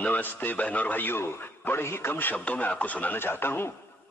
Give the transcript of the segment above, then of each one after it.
नमस्ते बहनों और भाइयों। बड़े ही कम शब्दों में आपको सुनाना चाहता हूँ।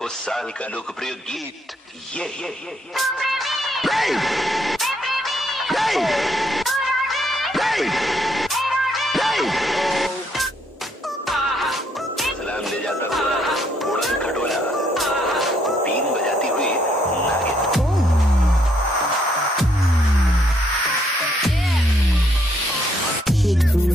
उस साल का लोकप्रिय गीत ये ये ये! सलाम ले जाता उड़न खटोला। बजाती हुई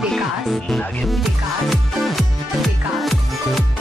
Because. Nugget. Because. Because. Because.